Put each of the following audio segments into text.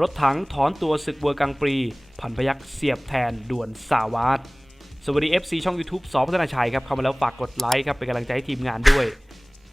รถถังถอนตัวศึกบัวกังปรี พันพยักเสียบแทนด่วนสาวาสสวัสดี FC ช่อง YouTube สอพัฒนาชัยครับเข้ามาแล้วฝากกดไลค์ครับเป็นกำลังใจให้ทีมงานด้วย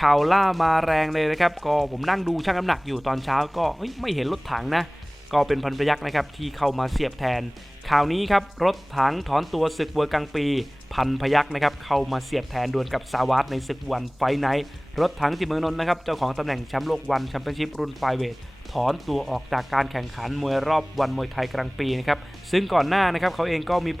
ข่าวล่ามาแรงเลยนะครับ ก็ผมนั่งดูช่างน้ำหนักอยู่ตอนเช้าก็ไม่เห็นรถถังนะ ก็เป็นพันพยักนะครับที่เข้ามาเสียบแทน ข่าวนี้ครับรถถังถอนตัวศึกบัวกังปี พันพยักนะครับเข้ามาเสียบแทนดวลกับสาวัตในศึกวันไฟไนท์รถถังจิตเมืองนนท์นะครับเจ้าของตำแหน่งแชมป์โลกวันแชมเปี้ยนชิพรุ่นไฟเวท ถอนตัวออกจากการแข่งขันมวยรอบวันมวยไทยกลางปีนะครับซึ่งก่อนหน้านะครับเขาเองก็มีโ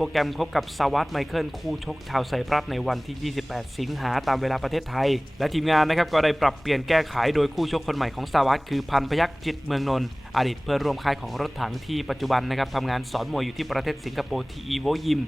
ปรแกรมพบกับสวัสดไมเคิลคู่ชกชาวไซปรัสในวันที่ 28 สิงหาตามเวลาประเทศไทย และทีมงานนะครับก็ได้ปรับเปลี่ยนแก้ไขโดยคู่ชกคนใหม่ของสวัสดคือพันพยักจิตเมืองนนท์อดีตเพื่อนร่วมค่ายของรถถังที่ปัจจุบันนะครับทำงานสอนมวยอยู่ที่ประเทศสิงคโปร์ที่อีโวยิม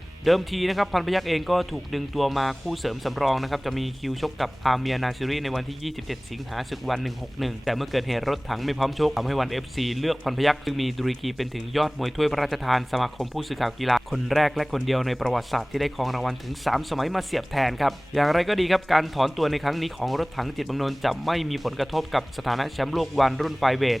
เดิมทีนะครับพันพยักษ์เองก็ถูกดึงตัวมาคู่เสริมสำรองนะครับจะมีคิวชกกับอาเมียนาซิรีในวันที่ 27 สิงหาศึกวัน 161 แต่เมื่อเกิดเหตุรถถังไม่พร้อมชกทำให้วัน FC เลือกพันพยักษ์ซึ่งมีดุริกีเป็นถึงยอดมวยถ้วยพระราชทานสมาคมผู้สื่อข่าวกีฬาคนแรกและคนเดียวในประวัติศาสตร์ที่ได้ครองรางวัลถึง 3 สมัยมาเสียบแทนครับอย่างไรก็ดีครับการถอนตัวในครั้งนี้ของรถถังจิตบางนนจะไม่มีผลกระทบกับสถานะแชมป์โลกวันรุ่นไฟเวท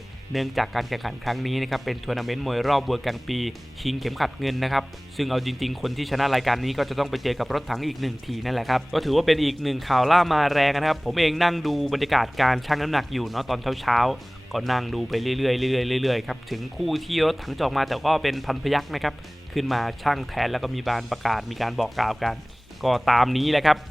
เนื่องจากการแข่งขันครั้งนี้นะครับเป็นทัวร์นาเมนต์มวยรอบบัวกลางปี ชิงเข็มขัดเงินนะครับซึ่งเอาจริง ๆ คนที่ชนะรายการนี้ก็จะต้องไปเจอกับรถถังอีกหนึ่งทีนั่นแหละครับก็ถือว่าเป็นอีกหนึ่งข่าวล่ามาแรงนะครับผมเองนั่งดูบรรยากาศการชั่งน้ำหนักอยู่เนาะตอนเช้าๆก็นั่งดูไปเรื่อยๆเรื่อยๆเรื่อยๆครับถึงคู่ที่รถถังจอกมาแต่ก็เป็นพันพยักนะครับขึ้นมาชั่งแทนแล้วก็มีบานประกาศมีการบอกกล่าวกัน ก็ตามนี้แหละครับ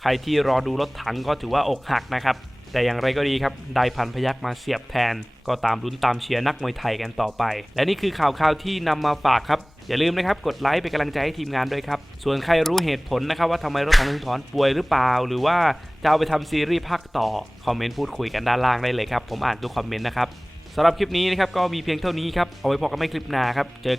ใครที่รอดูรถถังก็ถือว่าอกหักนะครับ แต่อย่างไรก็ดีครับ ได้พันพยักมาเสียบแทน ก็ตามลุ้นตามเชียร์นักมวยไทยกันต่อไป และนี่คือข่าวข่าวที่นำมาฝากครับ อย่าลืมนะครับกดไลค์เป็นกำลังใจให้ทีมงานด้วยครับ ส่วนใครรู้เหตุผลนะครับว่าทำไมรถถังถึงถอนป่วยหรือเปล่า หรือว่าจะเอาไปทำซีรีส์ภาคต่อ คอมเมนต์พูดคุยกันด้านล่างได้เลยครับ ผมอ่านทุกคอมเมนต์นะครับสำหรับคลิปนี้นะครับก็มีเพียงเท่านี้ครับเอาไว้พอกันไม่คลิปหน้าครับเจอ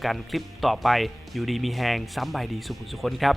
กันคลิปต่อไปอยู่ดีมีแหงซ้ำใบดีสุขุสุขคนครับ